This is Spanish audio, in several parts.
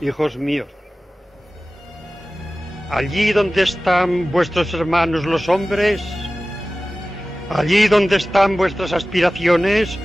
hijos míos, allí donde están vuestros hermanos los hombres, allí donde están vuestras aspiraciones,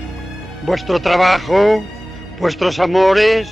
vuestro trabajo, vuestros amores,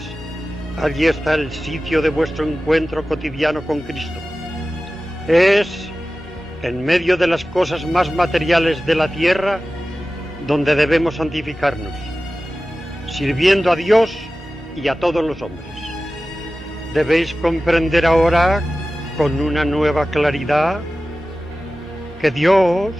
allí está el sitio de vuestro encuentro cotidiano con Cristo. Es en medio de las cosas más materiales de la tierra donde debemos santificarnos, sirviendo a Dios y a todos los hombres. Debéis comprender ahora con una nueva claridad que Dios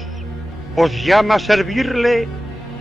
os llama a servirle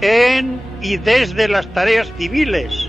en y desde las tareas civiles,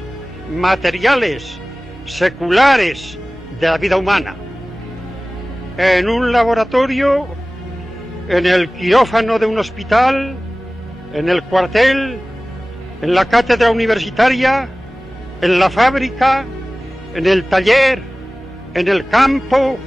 materiales, seculares de la vida humana. En un laboratorio, en el quirófano de un hospital, en el cuartel, en la cátedra universitaria, en la fábrica, en el taller, en el campo,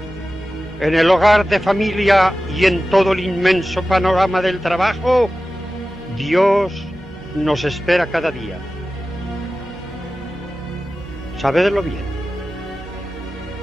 en el hogar de familia y en todo el inmenso panorama del trabajo, Dios nos espera cada día. Sabedlo bien.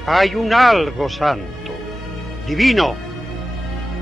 Hay un algo santo, divino,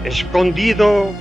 escondido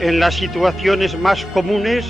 en las situaciones más comunes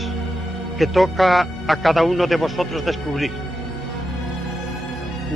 que toca a cada uno de vosotros descubrir.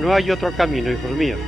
No hay otro camino, hijos míos.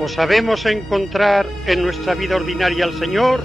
O sabemos encontrar en nuestra vida ordinaria al Señor,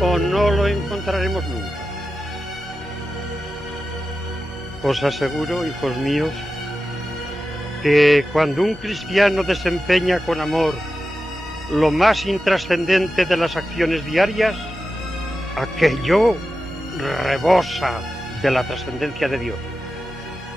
o no lo encontraremos nunca. Os aseguro, hijos míos, que cuando un cristiano desempeña con amor lo más intrascendente de las acciones diarias, aquello rebosa de la trascendencia de Dios.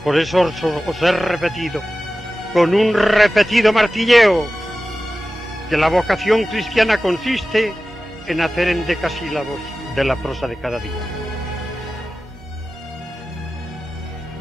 Por eso os, os, he repetido, con un repetido martilleo, que la vocación cristiana consiste en hacer en decasílabos de la prosa de cada día.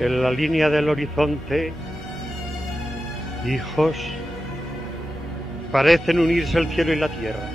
En la línea del horizonte, hijos, parecen unirse el cielo y la tierra,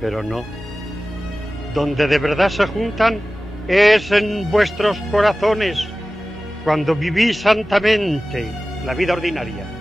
pero no donde de verdad se juntan es en vuestros corazones, cuando vivís santamente la vida ordinaria.